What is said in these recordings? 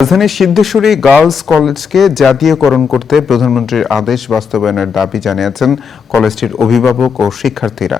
রাজধানীর সিদ্ধেশ্বরী গার্লস কলেজকে জাতীয়করণ করতে প্রধানমন্ত্রীর আদেশ বাস্তবায়নের দাবি জানিয়েছেন কলেজটির অভিভাবক ও শিক্ষার্থীরা।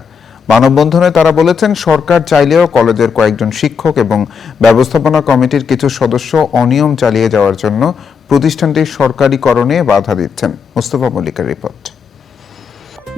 মানববন্ধনে তারা বলেছেন, সরকার চাইলেও কলেজের কয়েকজন শিক্ষক এবং ব্যবস্থাপনা কমিটির কিছু সদস্য অনিয়ম চালিয়ে যাওয়ার জন্য প্রতিষ্ঠানটির সরকারিকরণে বাধা দিচ্ছেন। মোস্তফা মল্লিকের রিপোর্ট।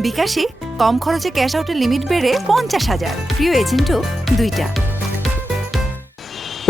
বিকাশে কম খরচে ক্যাশ আউটের লিমিট বেড়ে পঞ্চাশ হাজার। প্রিয় এজেন্টও দুইটা।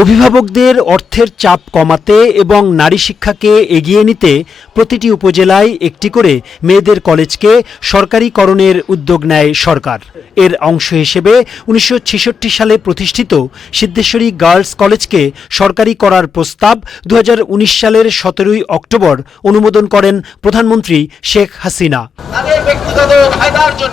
অভিভাবকদের অর্থের চাপ কমাতে এবং নারী শিক্ষাকে এগিয়ে নিতে প্রতিটি উপজেলায় একটি করে মেয়েদের কলেজকে সরকারিকরণের উদ্যোগ নেয় সরকার। এর অংশ হিসেবে উনিশশো ছেষট্টি সালে প্রতিষ্ঠিত সিদ্ধেশ্বরী গার্লস কলেজকে সরকারি করার প্রস্তাব দু হাজার উনিশ সালের সতেরোই অক্টোবর অনুমোদন করেন প্রধানমন্ত্রী শেখ হাসিনা।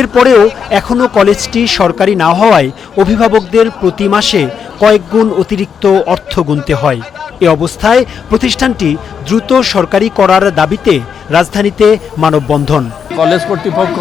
এরপরেও এখনও কলেজটি সরকারি না হওয়ায় অভিভাবকদের প্রতি মাসে কয়েক গুণ অতিরিক্ত অর্থ গুনতে হয়। এ অবস্থায় প্রতিষ্ঠানটি দ্রুত সরকারি করার দাবিতে রাজধানীতে মানববন্ধন। কলেজ কর্তৃপক্ষ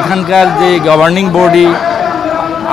এখানকার যে গভর্নিং বডি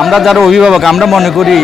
আমরা যারা অভিভাবক আমরা মনে করি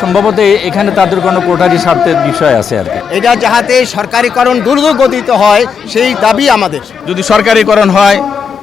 সম্ভবত এখানে তাদের কোনো কোটারি স্বার্থের বিষয় আছে আর কি। এটা যাহাতে সরকারিকরণ দ্রুত গতিতে হয় সেই দাবি আমাদের। যদি সরকারিকরণ হয়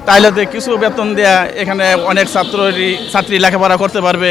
তাহলে কিছু বেতন দেয়া এখানে অনেক ছাত্র ছাত্রী লেখাপড়া করতে পারবে।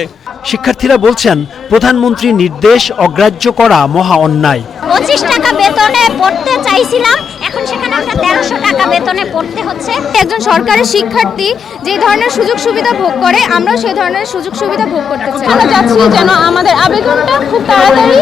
শিক্ষার্থীরা বলছেন, প্রধানমন্ত্রীর নির্দেশ অগ্রাহ্য করা মহা অন্যায়। পঁচিশ টাকা বেতনে পড়তে চাইছিলাম। এখন সেখানে আমরা তেরোশো টাকা বেতনে পড়তে হচ্ছে। একজন সরকারি শিক্ষার্থী যে ধরনের সুযোগ সুবিধা ভোগ করে আমরাও সেই ধরনের সুযোগ সুবিধা ভোগ করতে চাই। আমরা চাচ্ছি যেন আমাদের আবেদনটা খুব তাড়াতাড়ি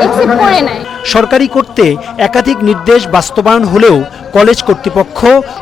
অ্যাকসেপ্ট করে নেয়। সরকারি করতে একাধিক নির্দেশ বাস্তবায়ন হলেও কলেজ কর্তৃপক্ষ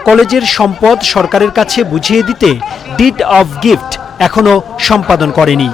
কলেজের সম্পদ সরকারের কাছে বুঝিয়ে দিতে ডিড অফ গিফট এখনও সম্পাদন করেনি।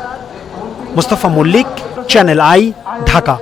Mostafa Mallick channel I Dhaka.